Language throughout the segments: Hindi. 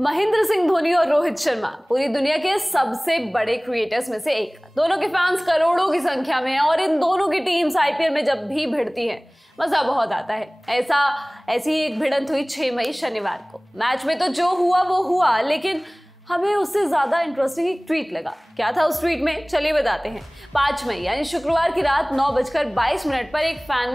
महेंद्र सिंह धोनी और रोहित शर्मा, पूरी दुनिया के सबसे बड़े क्रिएटर्स में से एक। दोनों के फैंस करोड़ों की संख्या में हैं और इन दोनों की टीम्स आईपीएल में जब भी भिड़ती हैं, मज़ा बहुत आता है। ऐसा, ऐसी एक भिड़ंत हुई छह मई शनिवार को। मैच में तो जो हुआ, वो हुआ, लेकिन हमें उससे ज़्यादा इंटरेस्टिंग एक ट्वीट लगा। क्या था उस ट्वीट में? चलिए बताते हैं। पाँच मई, यानी शुक्रवार की रात नौ बजकर बाईस मिनट पर एक फ़ैन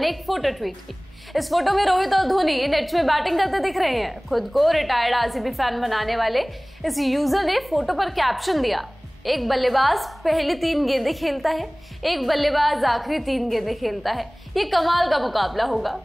ने एक फ़ोटो ट्वीट की। इस फ़ोटो में रोहित और धोनी नेट्स में बैटिंग करते दिख रहे हैं। खुद को रिटायर्ड आरसीबी फ़ैन बनाने वाले इस यूज़र ने फ़ोटो पर कैप्शन दिया। एक बल्लेबाज पहली तीन गेंदे खेलता है, एक बल्लेबाज आखिरी तीन गेंदे खेलता है। ये कमाल का मुकाबला होगा।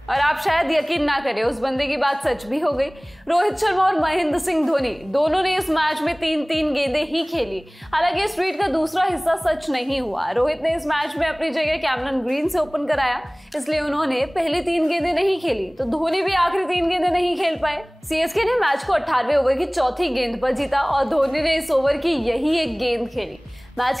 और आप शायद यकीन ना करें, उस बंदे की बात सच भी हो गई। रोहित शर्मा और महेंद्र सिंह धोनी, दोनों ने इस मैच में तीन तीन गेंदें ही खेली। हालाँकि इस ट्वीट का दूसरा हिस्सा सच नहीं हुआ। रोहित ने इस मैच में अपनी जगह कैमरन ग्रीन से ओपन कराया, इसलिए उन्होंने पहली तीन गेंदें नहीं खेली तो धोनी भी आखिरी तीन गेंदें नहीं खेल पाए। सीएसके ने मैच को अट्ठारहवें ओवर की चौथी गेंद पर जीता और धोनी ने इस ओवर की यही एक गेंद खेली। मैच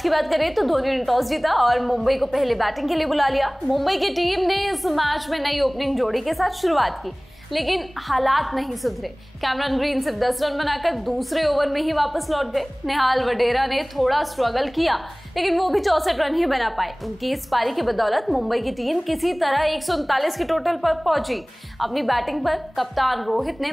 की बात करें तो धोनी ने टॉस जीता और मुंबई को पहले बैटिंग के लिए बुला लिया। मुंबई की टीम ने इस मैच में नई ओपनिंग जोड़ी के साथ शुरुआत की, लेकिन हालात नहीं सुधरे। कैमरन ग्रीन सिर्फ़ 10 रन बनाकर दूसरे ओवर में ही वापस लौट गए। निहाल वडेरा ने थोड़ा स्ट्रगल किया, लेकिन वो भी चौसठ रन ही बना पाए। उनकी इस पारी की बदौलत मुंबई की टीम किसी तरह एक सौ उनतालीस के टोटल पर पहुँची। अपनी बैटिंग पर कप्तान रोहित ने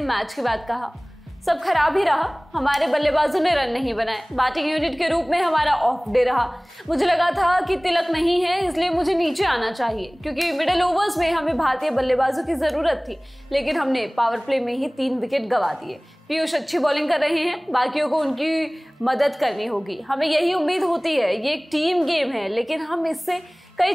मैच के बाद कहा। सब खराब ही रहा। हमारे बल्लेबाजों ने रन नहीं बनाए। बैटिंग यूनिट के रूप में हमारा ऑफ़ डे रहा। मुझे लगा था कि तिलक नहीं है, इसलिए मुझे नीचे आना चाहिए, क्योंकि मिडिल ओवर्स में हमें भारतीय बल्लेबाजों की ज़रूरत थी, लेकिन हमने पावर प्ले में ही तीन विकेट गवा दिए। पीयूष अच्छी बॉलिंग कर रहे हैं, बाकियों को उनकी मदद करनी होगी। हमें यही उम्मीद होती है, ये एक टीम गेम है, लेकिन हम इससे कई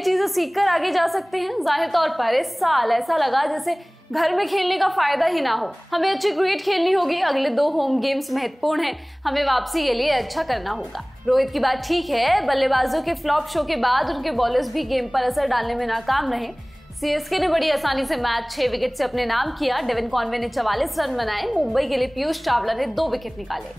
चीज़ें सीख कर आगे जा सकते हैं। ज़ाहिर तौर पर इस साल ऐसा लगा जैसे घर में खेलने का फ़ायदा ही ना हो। हमें अच्छी क्रिकेट खेलनी होगी, अगले दो होम गेम्स महत्वपूर्ण हैं। हमें वापसी के लिए अच्छा करना होगा। रोहित की बात ठीक है, बल्लेबाजों के फ्लॉप शो के बाद उनके बॉलर्स भी गेम पर असर डालने में नाकाम रहे। सीएसके ने बड़ी आसानी से मैच छह विकेट से अपने नाम किया। डेविन कॉन्वे ने चवालीस रन बनाए। मुंबई के लिए पीयूष चावला ने दो विकेट निकाले।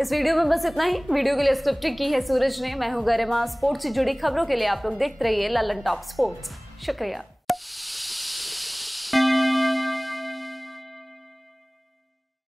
इस वीडियो में बस इतना ही। वीडियो के लिए स्क्रिप्टिंग की है सूरज ने। मैं हूँ गरिमा। स्पोर्ट्स से जुड़ी खबरों के लिए आप लोग देखते रहिए ललन टॉप स्पोर्ट्स। शुक्रिया।